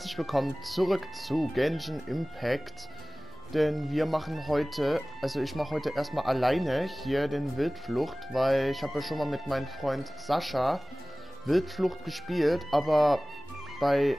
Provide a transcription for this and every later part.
herzlich willkommen zurück zu Genshin Impact. Denn wir machen heute, also ich mache heute erstmal alleine hier den Wildflucht, weil ich habe ja schon mal mit meinem Freund Sascha Wildflucht gespielt, aber bei,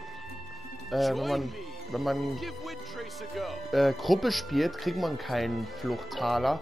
äh, wenn man, wenn man äh, Gruppe spielt, kriegt man keinen Fluchttaler.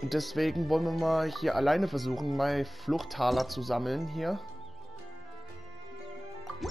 Und deswegen wollen wir mal hier alleine versuchen, mal Fluchttaler zu sammeln hier.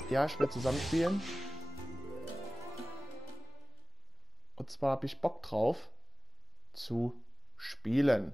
Ja, ich will zusammenspielen. Und zwar habe ich Bock drauf zu spielen.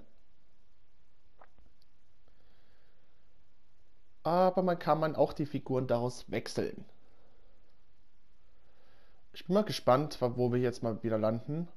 Aber man kann man auch die Figuren daraus wechseln. Ich bin mal gespannt, wo wir jetzt mal wieder landen.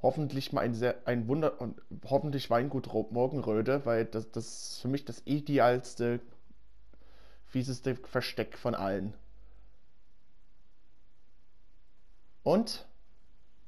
Hoffentlich mal ein sehr ein Wunder und hoffentlich Weingut Morgenröde, weil das, das ist für mich das idealste fieseste Versteck von allen. Und?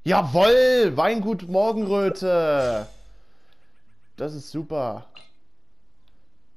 Jawoll! Weingut Morgenröte! Das ist super.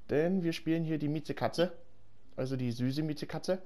Denn wir spielen hier die Miezekatze. Also die süße Miezekatze.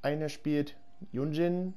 Einer spielt Yunjin.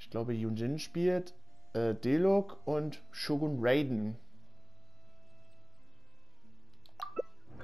Ich glaube, Yunjin spielt äh, Delok und Shogun Raiden.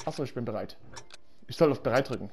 Achso, ich bin bereit. Ich soll auf bereit drücken.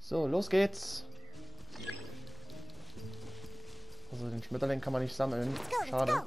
So, los geht's. Also den Schmetterling kann man nicht sammeln. Schade.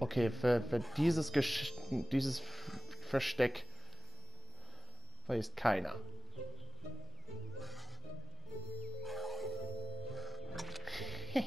Okay, für, für dieses, Gesch dieses Versteck weiß keiner. ich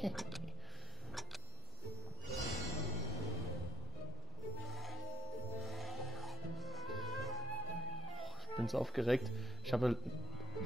bin so aufgeregt. Ich habe,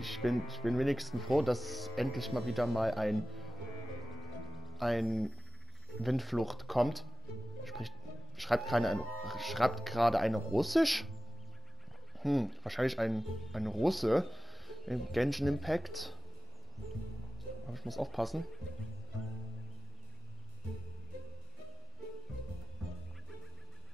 ich bin, ich bin wenigstens froh, dass endlich mal wieder mal ein, ein Windflucht kommt. Schreibt gerade ein, schreibt gerade eine Russisch? Hm, wahrscheinlich ein, ein Russe im Genshin Impact. Aber ich muss aufpassen.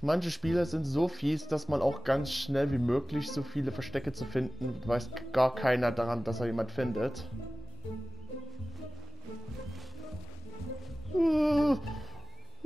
Manche Spieler sind so fies, dass man auch ganz schnell wie möglich so viele Verstecke zu finden, weiß gar keiner daran, dass er jemand findet.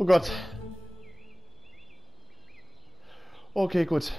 Gott. Okay, gut.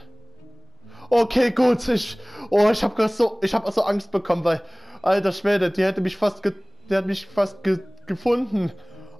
Okay, gut. Ich, oh, ich habe so, ich habe so Angst bekommen, weil, alter Schwede, die hätte mich fast, ge, der hat mich fast ge, gefunden.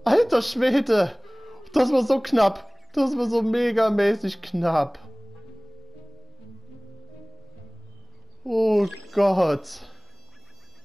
Alter Schwede, das war so knapp. Das war so megamäßig knapp. Oh Gott.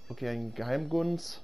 Okay, ein Geheimgunst.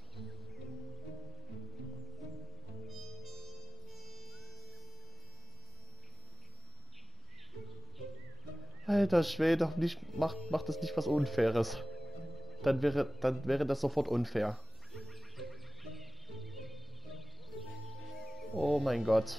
Alter Schwede, nicht, macht, macht das nicht was Unfaires. Dann wäre, dann wäre das sofort unfair. Oh mein Gott.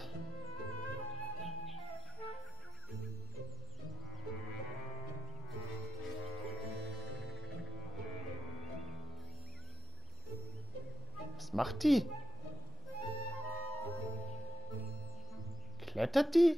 Was macht die? Klettert die?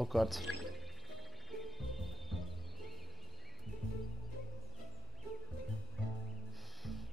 Oh Gott.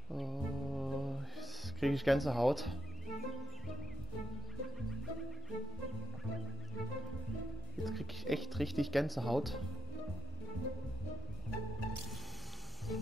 Oh, jetzt kriege ich ganze Haut. Jetzt kriege ich echt richtig ganze Haut.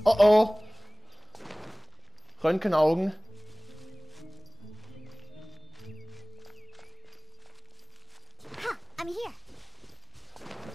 Oh oh! Röntgenaugen.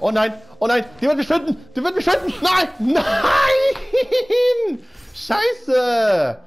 Oh nein, oh nein, die wird mich finden, die wird mich finden. Nein, nein! Scheiße!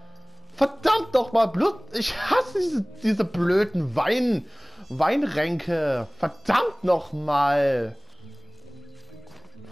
Verdammt doch mal, Blut. Ich hasse diese, diese blöden Wein, Weinränke. Verdammt noch mal.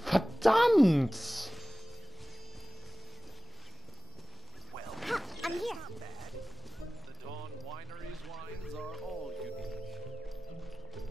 Verdammt!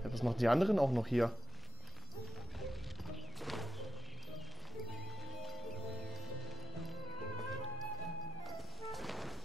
Was machen die anderen auch noch hier?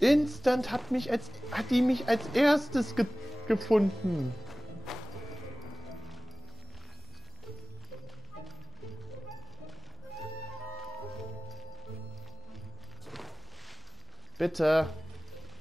Instant hat mich als hat die mich als erstes ge gefunden. Bitte.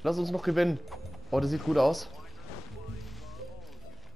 Lass uns noch gewinnen. Oh, das sieht gut aus.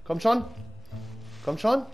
Komm schon. Komm schon.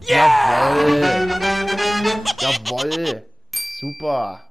Jawoll. Jawoll. Super.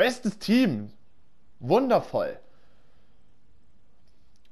Bestes Team. Wundervoll.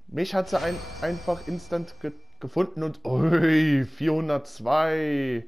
Mich hat sie ein, einfach instant ge gefunden und ui, 402.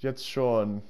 Jetzt schon.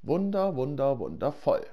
Wunder, wunder, wundervoll.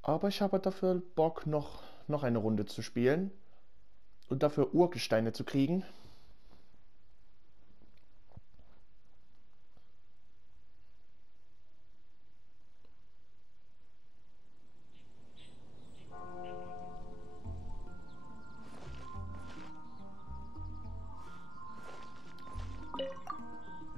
Aber ich habe dafür Bock, noch, noch eine Runde zu spielen und dafür Urgesteine zu kriegen.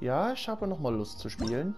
Ja, ich habe noch mal Lust zu spielen.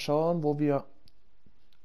Schauen, wo wir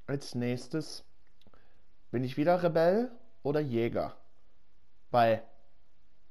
als nächstes... Bin ich wieder Rebell oder Jäger? Weil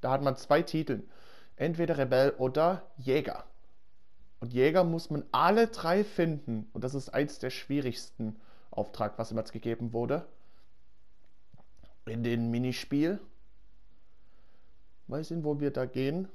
da hat man zwei Titel. Entweder Rebell oder Jäger. Und Jäger muss man alle drei finden. Und das ist eins der schwierigsten Auftrag, was ihm jetzt gegeben wurde. In den Minispiel. Weiß nicht, wo wir da gehen.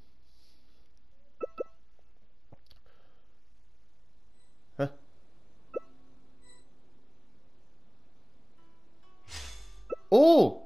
Oh!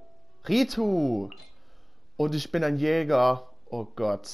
Ritu! Und ich bin ein Jäger. Oh Gott.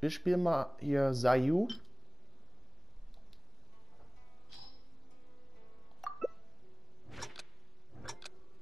Wir spielen mal hier Sayu.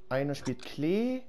Einer spielt Klee,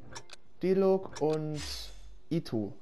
Dilok und Itu.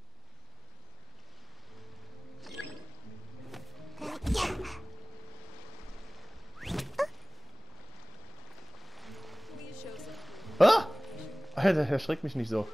Alter, erschreckt mich nicht so.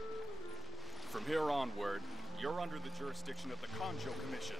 From here onward, you're under the jurisdiction of the Conjo Commission.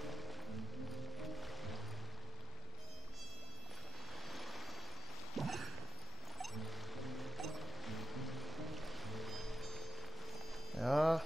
Ja,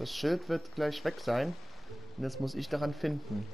das Schild wird gleich weg sein. Und jetzt muss ich daran finden.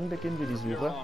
Dann beginnen wir die Suche.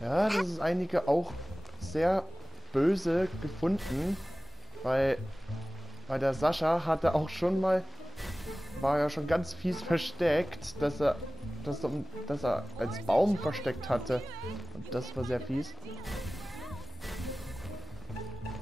Ja, das ist einige auch sehr böse gefunden, weil, weil der Sascha hatte auch schon mal, war ja schon ganz fies versteckt, dass er, dass er, dass er als Baum versteckt hatte. Und das war sehr fies.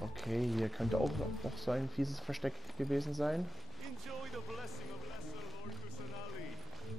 Okay, hier könnte auch noch so ein fieses Versteck gewesen sein. Enjoy the blessing of Lesser Lord Kusanali.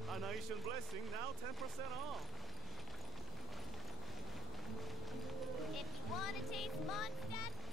A nation blessing now 10% off. If you want to taste Mondstadt's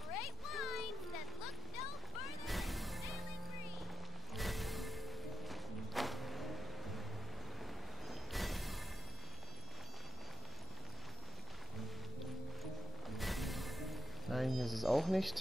Nein, hier ist es auch nicht.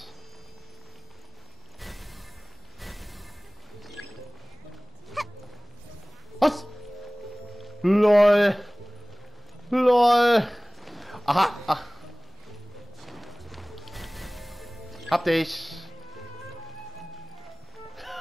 Was? LOL. LOL. Aha, ach. Hab dich.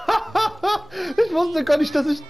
ich wusste gar nicht, dass ich,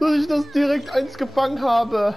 dass ich das direkt eins gefangen habe.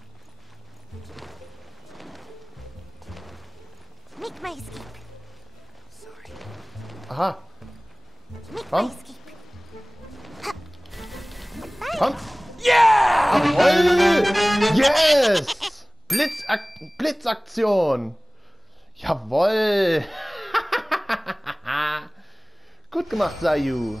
Gut gemacht, Sayu.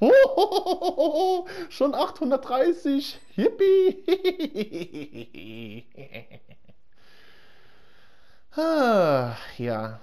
Hohohoho, Schon 830. Yippie! ah, ja.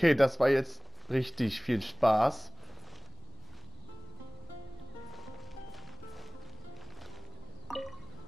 Okay, das war jetzt richtig viel Spaß.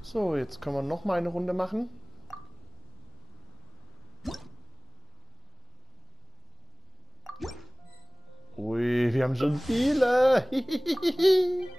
So, jetzt können wir noch mal eine Runde machen. Ui, wir haben schon viele.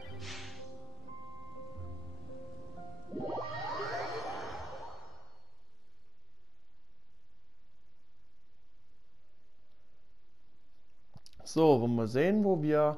So, wollen wir sehen, wo wir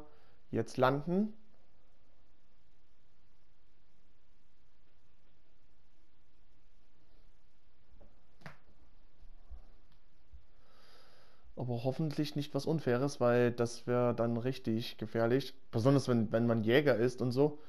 jetzt landen. Aber hoffentlich nicht was Unfaires, weil das wäre dann richtig gefährlich. Besonders wenn, wenn man Jäger ist und so.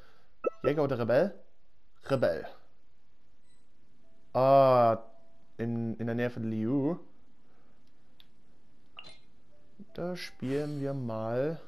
Jäger oder Rebell? Rebell. Ah, in, in der Nähe von Liu. Da spielen wir mal.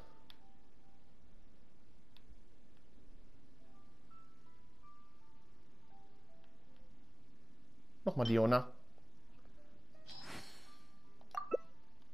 Nochmal Diona.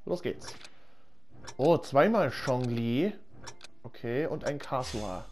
Los geht's. Oh, zweimal Chongli. Okay, und ein Kasua.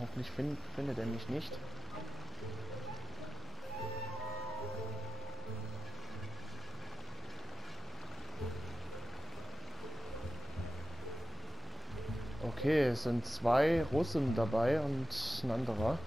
Hoffentlich find, findet er mich nicht. Okay, es sind zwei Russen dabei und ein anderer.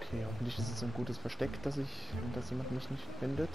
Okay, hoffentlich ist es ein gutes Versteck, dass ich, dass jemand mich nicht findet.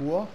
Pur.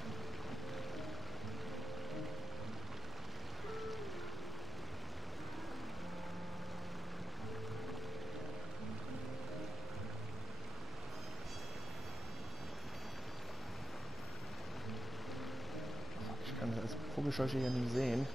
Ich kann das Vogelscheuche hier nie sehen,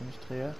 wenn ich drehe.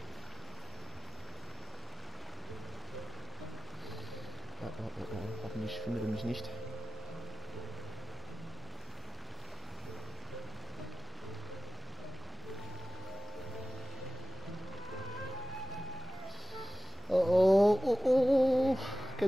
Oh, oh, oh, oh. Hoffentlich findet er mich nicht.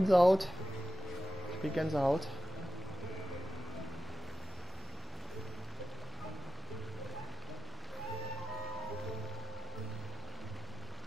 Gänsehaut. Ich krieg Gänsehaut.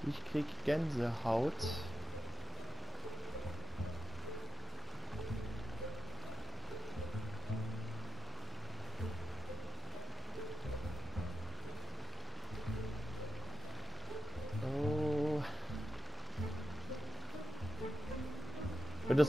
Ich krieg Gänsehaut.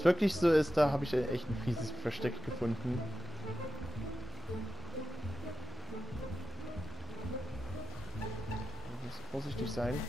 Wirklich so ist, da habe ich echt ein fieses Versteck gefunden. Ich muss vorsichtig sein.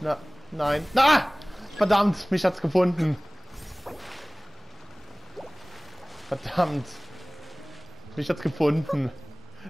Na, nein. Na! Verdammt, mich hat's gefunden. Verdammt. Mich hat's gefunden.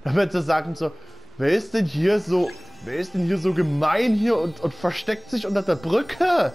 Da wird sie sagen so, wer ist denn hier so, wer ist denn hier so gemein hier und, und versteckt sich unter der Brücke?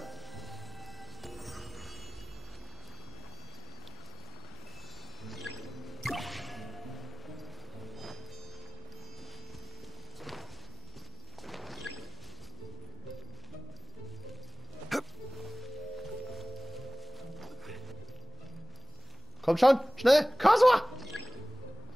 Komm schon, schnell, Kasua!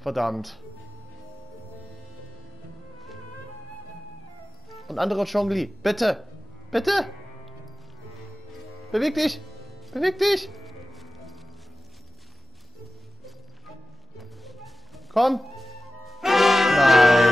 Verdammt. Und andere Chongli, bitte, bitte! Beweg dich! Beweg dich! Komm! Nein!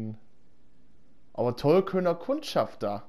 Nein! Aber Tollkönner Kundschafter.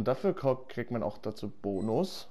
Hm, dafür kriegt man auch dazu Bonus.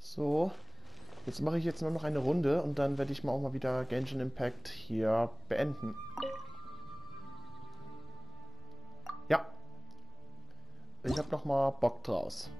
So, jetzt mache ich jetzt nur noch eine Runde und dann werde ich mal auch mal wieder Genshin Impact hier beenden. Ja. Ich habe noch mal Bock draus.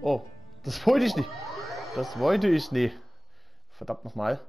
Oh, das wollte ich nicht. Das wollte ich nicht. Verdammt nochmal.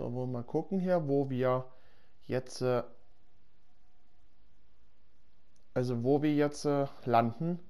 So, wollen wir mal gucken hier, wo wir jetzt, äh, also wo wir jetzt äh, landen.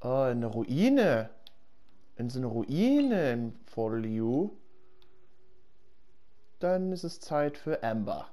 Ah, in der Ruine. In so einer Ruine in Liu. Dann ist es Zeit für Amber.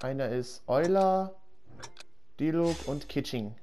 Einer ist Euler, Diluc und Kitching.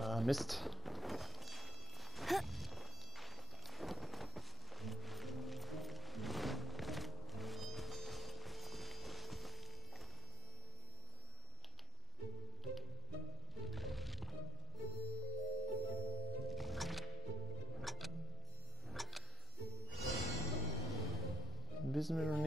Ah, Mist.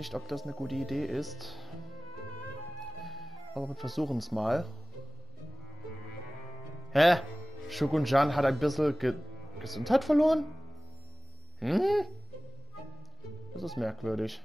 Nicht, ob das eine gute Idee ist. Aber wir versuchen es mal. Hä? Shogun-Jan hat ein bisschen Ge Gesundheit verloren? Hm? Das ist merkwürdig.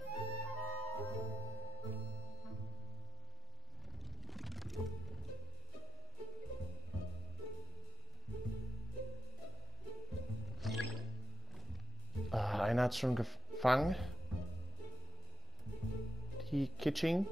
Ah, einer hat schon gefangen die Kitching.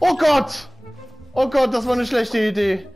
Oh Gott! Oh Gott, das war eine schlechte Idee.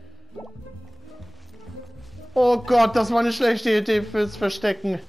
Oh Gott, das war eine schlechte Idee fürs Verstecken.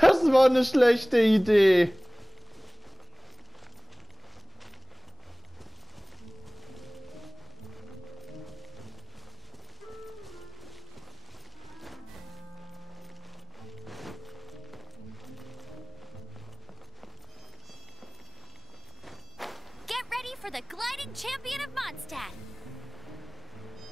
Das war eine schlechte Idee. Gliding champion of Mondstadt.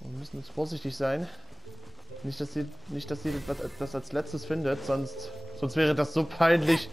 Wir müssen jetzt vorsichtig sein. Nicht, dass sie, nicht, dass sie das, das als letztes findet, sonst, sonst wäre das so peinlich,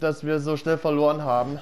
dass wir so schnell verloren haben.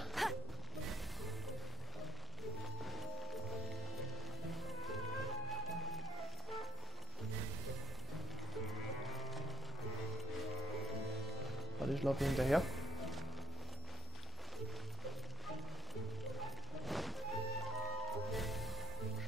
Warte, ich laufe hinterher.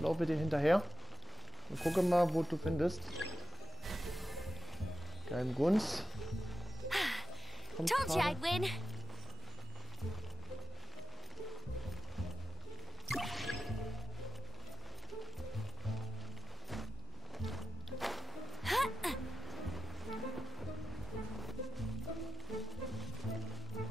Laufe dir hinterher. Und gucke mal, wo du findest. Geil Gunst. Kommt Told you. I'd win.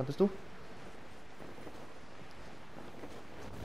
Da bist du.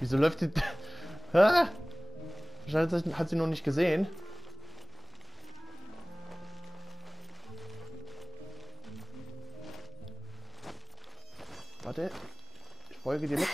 Wieso läuft die... Hä? Wahrscheinlich hat sie noch nicht gesehen. Warte. Ich folge dir mit.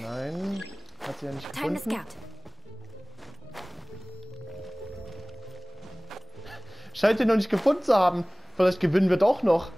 Nein. Hat sie ja nicht Time to Scheint ihr noch nicht gefunden zu haben. Vielleicht gewinnen wir doch noch.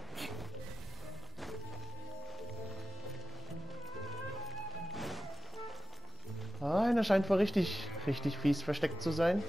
Ah, einer scheint wohl richtig, richtig fies versteckt zu sein.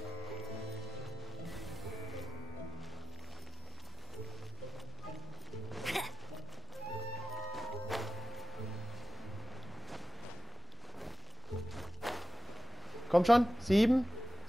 Komm schon. Sieben,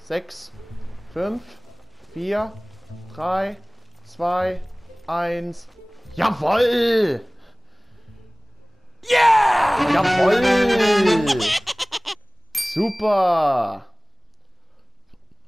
sechs, fünf, vier, drei, zwei, eins. Jawoll! Yeah! Jawoll! Super!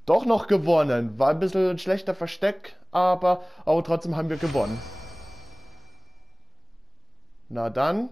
Doch noch gewonnen. War ein bisschen ein schlechter Versteck, aber, aber trotzdem haben wir gewonnen. Na dann,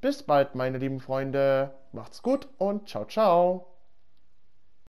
bis bald, meine lieben Freunde. Macht's gut und ciao, ciao.